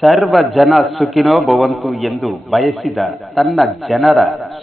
ಸರ್ವ ಜನ ಸುಖಿನೋ ಭವಂತು ಎಂದು ಬಯಸಿದ ತನ್ನ ಜನರ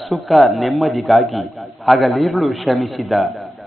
ಸುಖ ನೆಮ್ಮದಿಗಾಗಿ ಹಗಲಿರುಳು ಶ್ರಮಿಸಿದ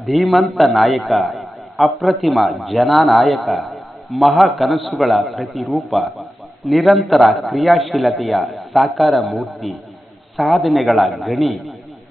ಧೀಮಂತ ನಾಯಕ, ಅಪ್ರತಿಮ ಜನಾನಾಯಕ ಮಹಾ ಕನಸುಗಳ ಪ್ರತಿರೂಪ, ನಿರಂತರ ಕ್ರಿಯಾಶೀಲತೆಯ ಸಾಕಾರ ಮೂರ್ತಿ, ಸಾಧನೆಗಳ ಗಣಿ,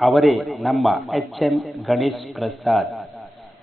ಅವರೇ ನಮ್ಮ ಎಚ್ ಎಂ ಗಣೇಶ್ ಪ್ರಸಾದ್.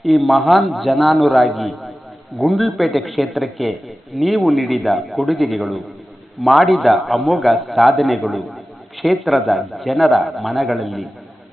ಈ ಮಹಾನ್ ಜನಾನುರಾಗಿ ಗುಂಡ್ಲುಪೇಟೆ ಕ್ಷೇತ್ರಕ್ಕೆ ನೀವು ನೀಡಿದ ಕೊಡುಗೆಗಳು, ಮಾಡಿದ ಅಮೋಘ ಸಾಧನೆಗಳು ಕ್ಷೇತ್ರದ ಜನರ ಮನಗಳಲ್ಲಿ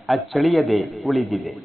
ಅಚ್ಚಳಿಯದೆ ಉಳಿದಿದೆ.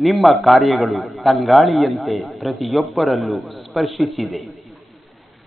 ನಿಮ್ಮ ಕಾರ್ಯಗಳು ತಂಗಾಳಿಯಂತೆ ಪ್ರತಿಯೊಬ್ಬರಲ್ಲೂ ಸ್ಪರ್ಶಿಸಿದೆ.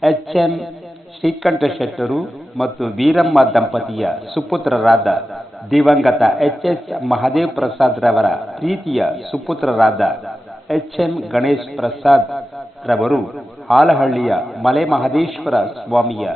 ಎಚ್ ಎಂ ಶ್ರೀಕಂಠ ಮತ್ತು ವೀರಮ್ಮ ದಂಪತಿಯ ಸುಪುತ್ರರಾದ ದಿವಂಗತ ಎಚ್ ಎಸ್ ಮಹದೇವ್ ಪ್ರಸಾದ್ ರವರ ಪ್ರೀತಿಯ ಸುಪುತ್ರರಾದ ಎಚ್ ಎಂ ಗಣೇಶ್ ಪ್ರಸಾದ್ ರವರು ಹಾಲಹಳ್ಳಿಯ ಮಲೆ ಮಹದೇಶ್ವರ ಸ್ವಾಮಿಯ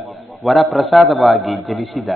ವರಪ್ರಸಾದವಾಗಿ ಜನಿಸಿದ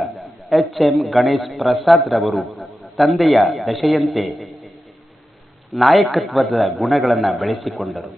ಎಚ್ ಎಂ ಗಣೇಶ್ ಪ್ರಸಾದ್ ರವರು ತಂದೆಯ ದಶೆಯಂತೆ ನಾಯಕತ್ವದ ಗುಣಗಳನ್ನು ಬೆಳೆಸಿಕೊಂಡರು.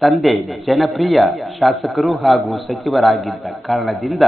ತಂದೆ ಜನಪ್ರಿಯ ಶಾಸಕರು ಹಾಗೂ ಸಚಿವರಾಗಿದ್ದ ಕಾರಣದಿಂದ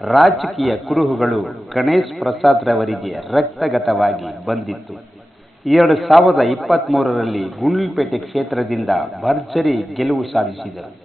ರಾಜಕೀಯ ಕುರುಹುಗಳು ಗಣೇಶ್ ಪ್ರಸಾದ್ ರವರಿಗೆ ರಕ್ತಗತವಾಗಿ ಬಂದಿತ್ತು. ಎರಡು ಸಾವಿರದ ಇಪ್ಪತ್ತ್ ಮೂರರಲ್ಲಿ ಗುಂಡ್ಲುಪೇಟೆ ಕ್ಷೇತ್ರದಿಂದ ಭರ್ಜರಿ ಗೆಲುವು ಸಾಧಿಸಿದರು.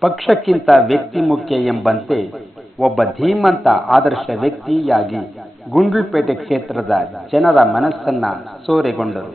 ಪಕ್ಷಕ್ಕಿಂತ ವ್ಯಕ್ತಿ ಮುಖ್ಯ ಎಂಬಂತೆ ಒಬ್ಬ ಧೀಮಂತ ಆದರ್ಶ ವ್ಯಕ್ತಿಯಾಗಿ ಗುಂಡ್ಲುಪೇಟೆ ಕ್ಷೇತ್ರದ ಜನರ ಮನಸ್ಸನ್ನ ಸೋರೆಗೊಂಡರು.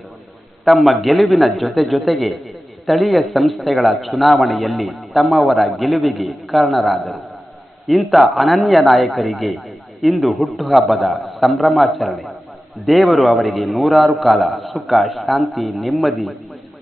ತಮ್ಮ ಗೆಲುವಿನ ಜೊತೆ ಜೊತೆಗೆ ಸ್ಥಳೀಯ ಸಂಸ್ಥೆಗಳ ಚುನಾವಣೆಯಲ್ಲಿ ತಮ್ಮವರ ಗೆಲುವಿಗೆ ಕಾರಣರಾದರು. ಇಂಥ ಅನನ್ಯ ನಾಯಕರಿಗೆ ಇಂದು ಹುಟ್ಟುಹಬ್ಬದ ಸಂಭ್ರಮಾಚರಣೆ. ದೇವರು ಅವರಿಗೆ ನೂರಾರು ಕಾಲ ಸುಖ, ಶಾಂತಿ, ನೆಮ್ಮದಿ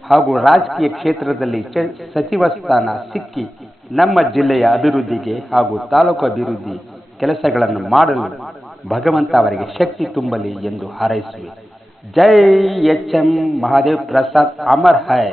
ಹಾಗೂ ರಾಜಕೀಯ ಕ್ಷೇತ್ರದಲ್ಲಿ ಸಚಿವ ಸ್ಥಾನ ಸಿಕ್ಕಿ ನಮ್ಮ ಜಿಲ್ಲೆಯ ಅಭಿವೃದ್ಧಿಗೆ ಹಾಗೂ ತಾಲೂಕು ಅಭಿವೃದ್ಧಿ ಕೆಲಸಗಳನ್ನು ಮಾಡಲು ಭಗವಂತ ಅವರಿಗೆ ಶಕ್ತಿ ತುಂಬಲಿ ಎಂದು ಹಾರೈಸುವೆ. ಜೈ ಎಚ್ ಎಂ ಮಹಾದೇವ್ ಪ್ರಸಾದ್ ಅಮರ್ ಹೈ,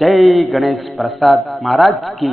ಜೈ ಗಣೇಶ್ ಪ್ರಸಾದ್ ಮಹಾರಾಜ್ ಕಿ